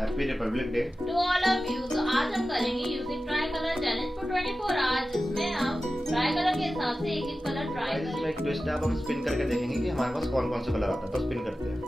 Happy republic day to all of you तो आज हम करेंगे using tricolour challenge for 24 hours जिसमें हम ट्राई कलर के हिसाब से एक एक कलर ट्राई गाइस इसमें करेंगे। एक ट्विस्ट है अब हम स्पिन करके देखेंगे कि हमारे पास कौन कौन सा कलर आता है तो स्पिन करते हैं।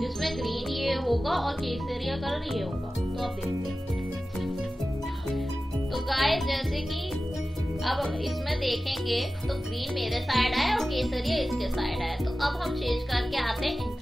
जिसमें ग्रीन ये होगा और केसरिया कलर ये होगा तो आप देखते हैं तो गाइस जैसे कि अब इसमें देखेंगे तो ग्रीन मेरे साइड है और केसरिया इसके साइड है तो अब हम चेंज करके आते हैं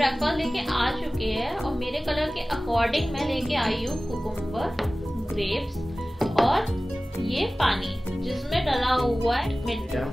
ब्रेकफास्ट लेके आ चुके हैं और मेरे कलर के अकॉर्डिंग मैं लेके आई हूँ कुकुम्बर ग्रेप्स और ये पानी जिसमें डला हुआ है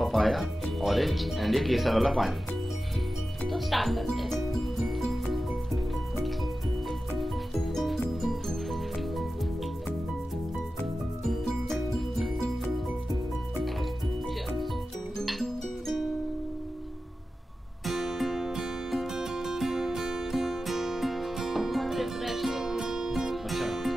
पपाया ऑरेंज एंड ये केसर वाला पानी। तो स्टार्ट करते हैं।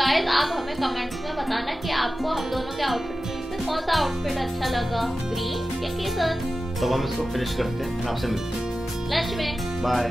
गाइस आप हमें कमेंट्स में बताना कि आपको हम दोनों के आउटफिट में से कौन सा आउटफिट अच्छा लगा? ग्रीन या केसर? तो हम इसको फिनिश करते हैं आपसे मिलते हैं। लंच में। बाय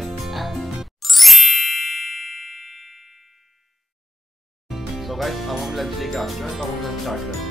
सो गाइस अब हम लंच लेके आ चुके हैं तो हम लंच स्टार्ट करते हैं।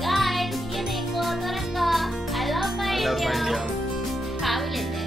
गाइस ये देखो तिरंगा I love my I love my India खा लेते हैं।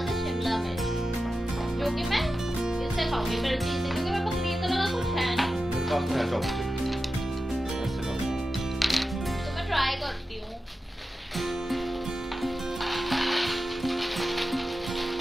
मेरे शिमला मिर्च जो कि मैं इससे खाऊँगी मिर्ची से क्योंकि मेरे पास ग्रीन कलर का कुछ है नहीं मेरे पास तो है तो मैं ट्राई करती हूँ।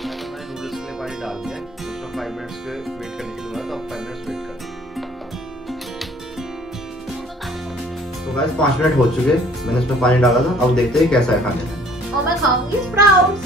तो मैंने नूडल्स के पानी डाल दिया है। उसमें फाइव मिनट्स के वेट करने के लिए बोला तो अब फाइव मिनट्स वेट कर। तो तो पाँच मिनट हो चुके। मैंने इसमें पानी डाला था। अब देखते हैं कैसा है खाने में। और मैं खाऊँगी स्प्राउट्स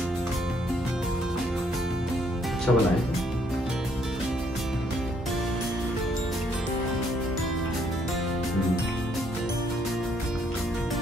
अच्छा बनाए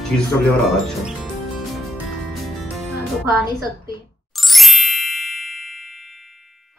चीज़ का फ्लेवर आ रहा अच्छा। हाँ तो खा नहीं सकती।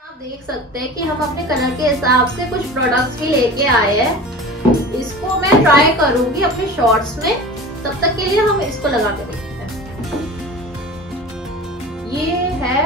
आप देख सकते हैं कि हम अपने कलर के हिसाब से कुछ प्रोडक्ट्स भी लेके आए हैं। इसको मैं ट्राई करूँगी अपने शॉर्ट्स में। तब तक के लिए हम इसको लगा के देखते हैं। ये है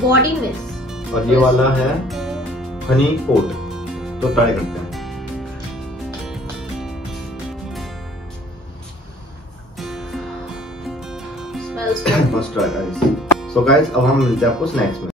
बॉडी मिस और ये वाला है हनी कोट। तो ट्राई करते हैं। First try guys so guys अब हम मिलते हैं आपको स्नैक्स में।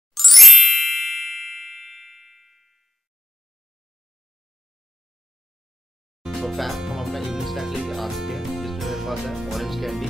तो फैम हम अपना इवनिंग स्नैक लेके आ चुके हैं जिसमें मेरे पास है orange candy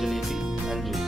jalebi and juice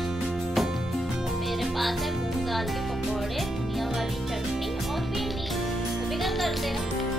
मेरे पास है मूंग दाल के पकौड़े तो बिगन करते हैं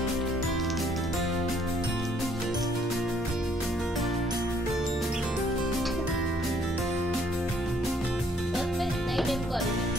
बस मैं इतना ही डिप करूँगी थोड़ा ग्रेवी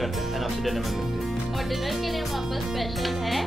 करते हैं। आपसे डिनर में मिलते हैं। और डिनर के लिए हमारे पास स्पेशल है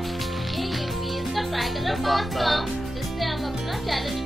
ये यूपीएस का ट्राई बहुत पास्ता जिससे हम अपना चैलेंज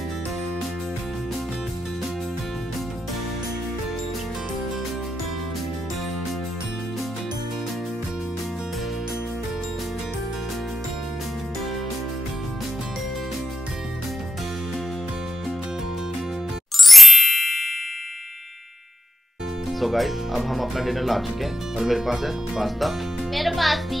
सो so गाइस अब हम अपना डिनर ला चुके हैं और मेरे पास है पास्ता। मेरे पास भी।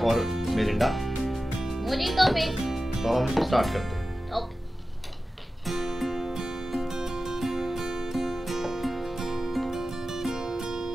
और मिरिंडा। मुझे तो मैं। तो हम स्टार्ट करते हैं। ओके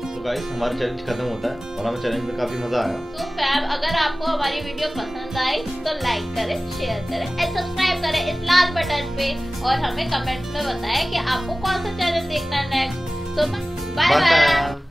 तो गाइस हमारा चैलेंज खत्म होता है और हमें चैलेंज में काफ़ी मज़ा आया। तो फैब अगर आपको हमारी वीडियो पसंद आए तो लाइक करें शेयर करें और सब्सक्राइब करें इस लाल बटन पे। और हमें कमेंट्स में बताएँ कि आपको कौन सा चैलेंज देखना है नेक्स्ट तो बाय बाय